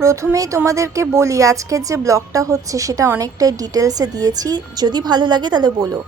প্রথমেই তোমাদেরকে বলি, আজকের যে ব্লগটা হচ্ছে সেটা অনেকটাই ডিটেলসে দিয়েছি। যদি ভালো লাগে তাহলে বলো।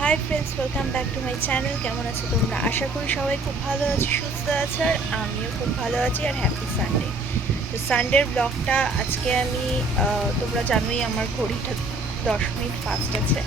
Hi friends welcome back to my channel কেমন আছো তোমরা? আশা করি সবাই খুব ভালো আছো, সুস্থ আছো, আর আমিও খুব ভালো আছি, আর হ্যাপি সানডে তো সানডের ব্লগটা আজকে আমি তোমরা জানোই আমার ঘড়িটা দশ মিনিট ফাস্ট আছে।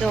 তো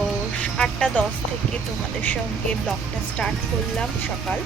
আটটা দশ থেকে তোমাদের সঙ্গে ব্লগটা স্টার্ট করলাম সকাল।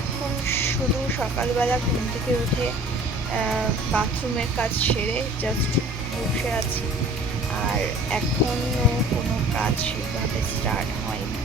এখন শুধু সকালবেলা ঘুম থেকে উঠে বাথরুমের কাজ সেরে জাস্ট বসে আছি। আর এখনও কোনো কাজ সেভাবে স্টার্ট হয়নি।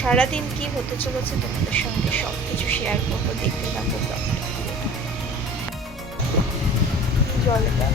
সারাদিন কি হতে চলেছে তোমাদের সঙ্গে সব কিছু শেয়ার করব, দেখতে থাকব জলটা।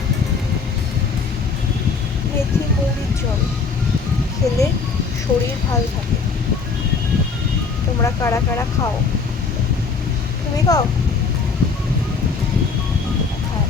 মেথি মৌরির জল। খেলে শরীর ভালো থাকে। তোমরা কারা কারা খাও? তুমি খাও? না,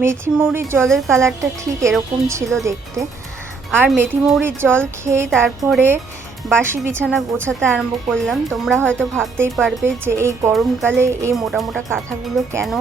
মেথি মৌরির জলের কালারটা ঠিক এরকম ছিল দেখতে। আর মেথি মৌরির জল খেয়ে তারপরে বাসি বিছানা গোছাতে আরম্ভ করলাম। তোমরা হয়তো ভাবতেই পারবে যে এই গরমকালে এই মোটা মোটা কাঁথাগুলো কেন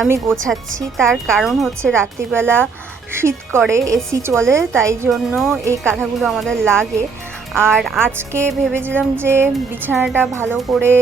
আমি গোছাচ্ছি? তার কারণ হচ্ছে রাত্রিবেলা শীত করে এসি চলে, তাই জন্য এই কাঁথাগুলো আমাদের লাগে। আর আজকে ভেবেছিলাম যে বিছানাটা ভালো করে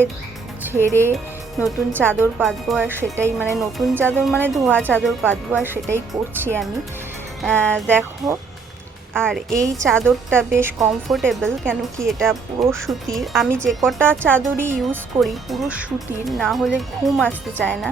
ঝেড়ে নতুন চাদর পাতবো, আর সেটাই মানে নতুন চাদর মানে ধোয়া চাদর পাতবো, আর সেটাই করছি আমি। দেখো, আর এই চাদরটা বেশ কমফোর্টেবল কেন কি এটা পুরো সুতির। আমি যে কটা চাদরই ইউজ করি পুরো সুতির, না হলে ঘুম আসতে চায় না।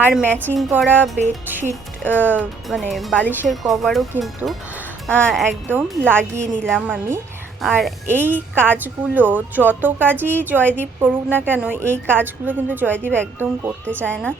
আর ম্যাচিং করা বেডশিট মানে বালিশের কভারও কিন্তু একদম লাগিয়ে নিলাম আমি। আর এই কাজগুলো যত কাজই জয়দীপ করুক না কেন, এই কাজগুলো কিন্তু জয়দীপ একদম করতে চায় না।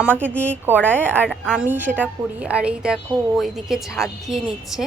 আমাকে দিয়েই করায় আর আমি সেটা করি। আর এই দেখো, ও এদিকে ঝাঁট দিয়ে নিচ্ছে।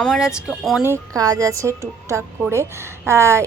আমার আজকে অনেক কাজ আছে টুকটাক করে।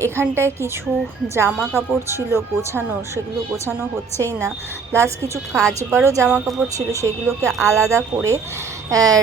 এখানটায় কিছু জামা কাপড় ছিল গোছানো, সেগুলো গোছানো হচ্ছেই না। প্লাস কিছু কাজবারও জামা কাপড় ছিল, সেগুলোকে আলাদা করে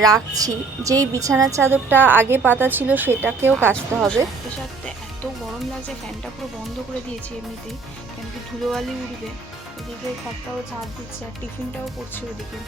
রাখছি। যেই বিছানার চাদরটা আগে পাতা ছিল সেটাকেও কাচতে হবে। সাথে এত গরম লাগছে, ফ্যানটা পুরো বন্ধ করে দিয়েছি এমনিতেই। কেন কি ধুলোবালি উঠবে। ওদিকে খাটটাও ঝাঁপ দিচ্ছে আর টিফিনটাও করছে ওদিকে।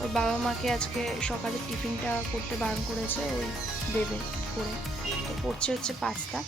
ওর বাবা মাকে আজকে সকালে টিফিনটা করতে বারণ করেছে, ওই দেবে করে। তো করছে হচ্ছে পাস্তা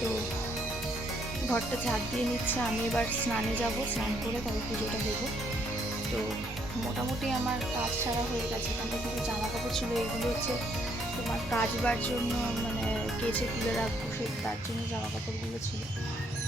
তো ঘরটা ঝাঁট দিয়ে নিচ্ছে, আমি এবার স্নানে যাব, স্নান করে তারপর পুজোটা দেবো। তো মোটামুটি আমার কাজ ছাড়া হয়ে গেছে। এখানটা কিছু জামা কাপড় ছিল, এগুলো হচ্ছে তোমার কাচবার জন্য মানে কেচে তুলে রাখব, সে তার জন্য জামা কাপড়গুলো ছিল।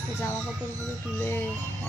তো জামা কাপড়গুলো তুলে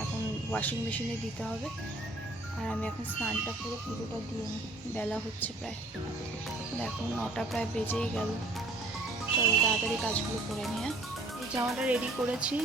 এখন ওয়াশিং মেশিনে দিতে হবে। আর আমি এখন স্নানটা পুরো পুরোটা দিয়ে বেলা হচ্ছে প্রায় এখন নটা প্রায় বেজেই গেল। চলো তাড়াতাড়ি কাজগুলো করে নিয়ে এই জামাটা রেডি করেছি।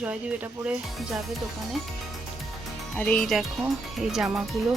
জয়দীপ এটা পরে যাবে দোকানে। আর এই দেখো, এই জামাগুলো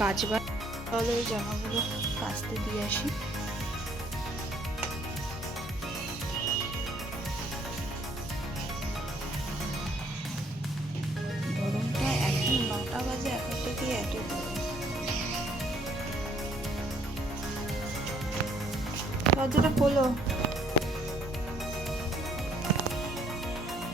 কাচবার তাহলে এই জামাগুলো কাচতে দিয়ে আসি। গরমটা এখন নটা বাজে এত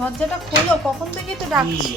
দরজাটা খোলো কখন থেকে তো ডাকছি?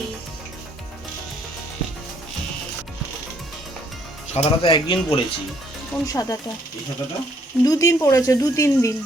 সাদাটা তো একদিন পড়েছি। কোন সাদাটা? এই সাদাটা? দু দিন পড়েছে দু তিন দিন।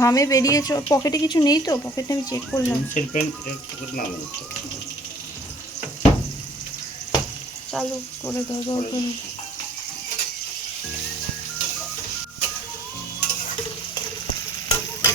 ঘামে বেরিয়েছ। পকেটে কিছু নেই তো? পকেটে আমি চেক করলাম। চালু করে দাও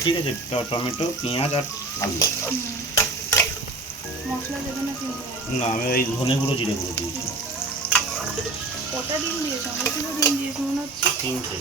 ঠিক আছে টমেটো পেঁয়াজ আর আলু। মশলা দেবে না আমি ওই ধনে গুঁড়ো জিরে গুঁড়ো দিয়েছি। কটা ডিম দিয়েছ? অনেকগুলো ডিম দিয়েছ মনে হচ্ছে। তিনটে।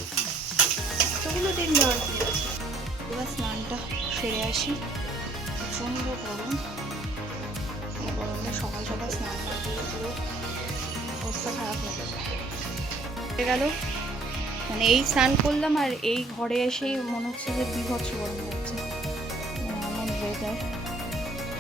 এতগুলো ডিম দেওয়ার কি এবার স্নানটা সেরে আসি। প্রচণ্ড গরম। এই গরমে সকাল সকাল স্নান না করলে পুরো অবস্থা খারাপ হয়ে যাবে। গেল। মানে এই স্নান করলাম আর এই ঘরে এসেই মনে হচ্ছে যে বিভৎস গরম লাগছে। মানে এমন ওয়েদার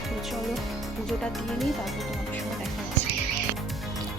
তো চলো। পুজোটা দিয়ে নিই তারপর তোমাদের সঙ্গে দেখা হচ্ছে।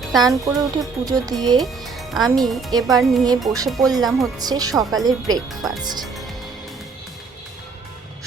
স্নান করে উঠে পুজো দিয়ে আমি এবার নিয়ে বসে পড়লাম হচ্ছে সকালের ব্রেকফাস্ট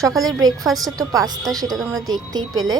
সকালের ব্রেকফাস্টে তো পাস্তা সেটা তোমরা দেখতেই পেলে।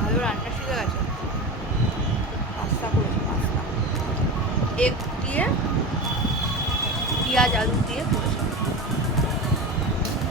ভালো রান্না শিখে গেছে? পাস্তা করেছে পাস্তা এগ দিয়ে পেঁয়াজ আলু দিয়ে করেছে।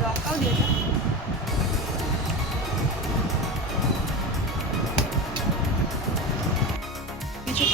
লঙ্কাও দিয়েছে।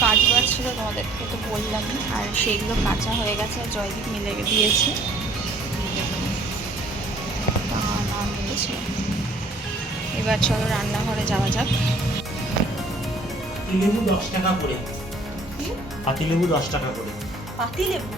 কিছু কাজ বাজ ছিল তোমাদেরকে তো বললামই। আর সেইগুলো কাঁচা হয়ে গেছে আর জয়দীপ মিলে দিয়েছে। এবার চলো রান্নাঘরে যাওয়া যাক। পাতিলেবু দশ টাকা করে। পাতিলেবু দশ টাকা করে। পাতি লেবু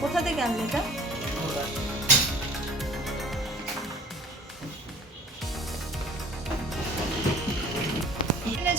কোথা থেকে আনলে এটা?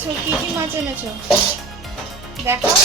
এনেছো কি কি মাছ এনেছো? দেখাও।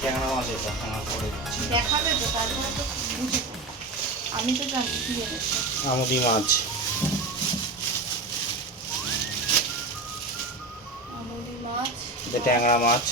ট্যাংরা মাছ এটা আমার পরে দেখাবে তো তারপরে তো আমি তো জানি কি এনেছো। আমুদি মাছ। আমুদি মাছ। এটা ট্যাংরা মাছ।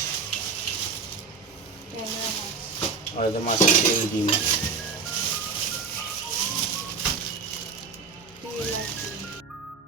ট্যাংরা মাছ। আর এটা মাছের তেল ডিম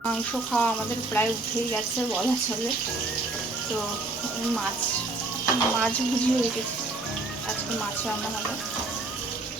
মাংস খাওয়া আমাদের প্রায় উঠেই গেছে, বলা চলে। তো মাছ মাছ বুঝি হয়ে গেছে। আজকে মাছ রান্না হবে।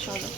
চলো।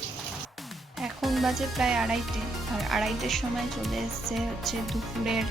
এখন বাজে প্রায় আড়াইটে। আর আড়াইটের সময় চলে এসছে হচ্ছে দুপুরের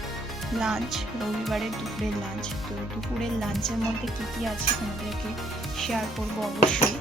লাঞ্চ রবিবারের দুপুরের লাঞ্চ তো দুপুরের লাঞ্চের মধ্যে কী কী আছে তোমাদেরকে শেয়ার করব অবশ্যই।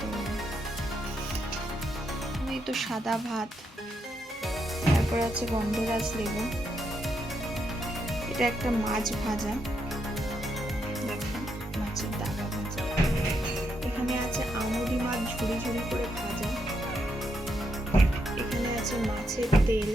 তো এই তো সাদা ভাত তারপরে আছে গন্ধরাজ লেবু। এটা একটা মাছ ভাজা। মাছের দাগা ভাজা। এখানে আছে আমুদি মাছ ঝুড়ি ঝুড়ি করে ভাজা। এখানে আছে মাছের তেল।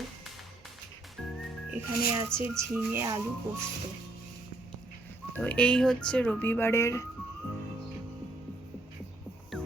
এখানে আছে ঝিঙে আলু পোস্ত। তো এই হচ্ছে রবিবারের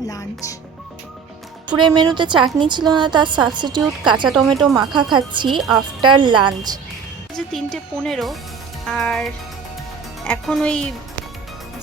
লাঞ্চ। দুপুরের মেনুতে চাটনি ছিল না, তার সাবস্টিটিউট কাঁচা টমেটো মাখা খাচ্ছি আফটার লাঞ্চ যে তিনটে পনেরো, আর এখন ওই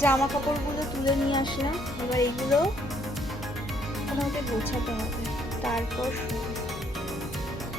জামা কাপড়গুলো তুলে নিয়ে আসলাম। এবার এইগুলো আমাকে গোছাতে হবে। তারপর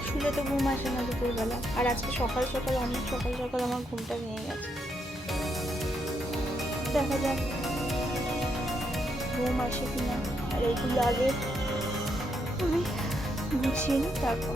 শুলে। তো ঘুম আসে না দুপুরবেলা। আর আজকে সকাল সকাল, অনেক সকাল সকাল আমার ঘুমটা ভেঙে গেছে। দেখা যাক ঘুম আসে কিনা। আর এইগুলো আগে আমি গুছিয়ে নিই তারপর।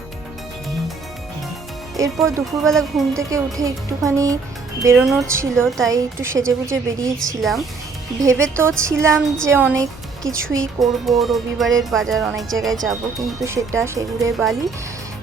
এরপর দুপুরবেলা ঘুম থেকে উঠে একটুখানি বেরোনোর ছিল তাই একটু সেজে গুজে বেরিয়েছিলাম। ভেবে তো ছিলাম যে অনেক কিছুই করব রবিবারের বাজার অনেক জায়গায় যাব কিন্তু সেটা সেগুড়ে বালি।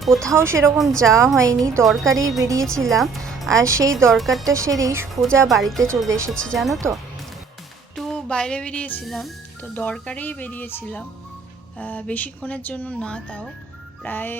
কোথাও সেরকম যাওয়া হয়নি দরকারেই বেরিয়েছিলাম। আর সেই দরকারটা সেরেই সোজা বাড়িতে চলে এসেছি জানো তো? একটু বাইরে বেরিয়েছিলাম তো দরকারেই বেরিয়েছিলাম। বেশিক্ষণের জন্য না তাও। প্রায়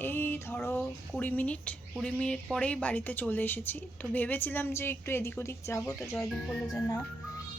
এই ধরো কুড়ি মিনিট কুড়ি মিনিট পরেই বাড়িতে চলে এসেছি। তো ভেবেছিলাম যে একটু এদিক ওদিক যাব, তো জয়দীপ বলল যে না,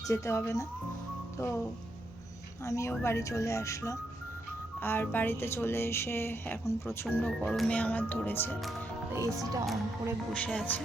যেতে হবে না। তো আমিও বাড়ি চলে আসলাম। আর বাড়িতে চলে এসে এখন প্রচণ্ড গরমে আমার ধরেছে, তো এসিটা অন করে বসে আছে।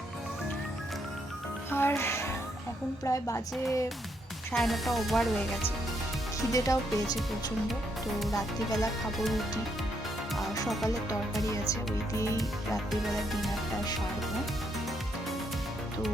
আর এখন প্রায় বাজে সাড়ে নটা ওভার হয়ে গেছে। খিদেটাও পেয়েছে প্রচণ্ড। তো রাত্রিবেলা খাব রুটি আর সকালে তরকারি আছে, ওই দিয়েই রাত্রিবেলা ডিনারটা সারবো। তো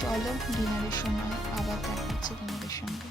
চলো ডিনারের সময় আবার দেখা হচ্ছে তোমাদের সঙ্গে।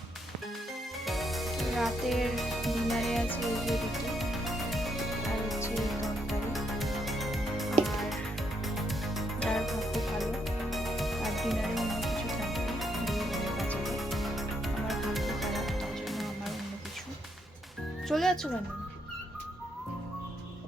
রাতের ডিনারে আছে ওই যে রুটি আর হচ্ছে চলে যাচ্ছ কেন?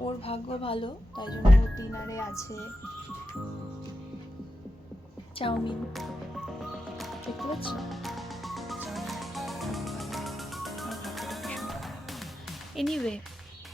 ওর ভাগ্য ভালো, তাই জন্য ওর ডিনারে আছে। চাউমিন। দেখতে পাচ্ছ? এনিওয়ে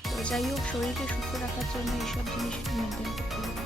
তো যাই হোক, শরীরকে সুস্থ রাখার জন্য এইসব জিনিস একটু মেনটেন করতে হবে।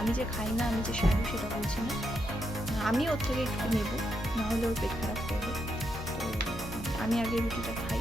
আমি যে খাই না, আমি যে সারি সেটা বলছি না। আমি ওর থেকে একটু নেব না হলে ওর পেট খারাপ করবে। তো আমি আগে রুটিটা খাই।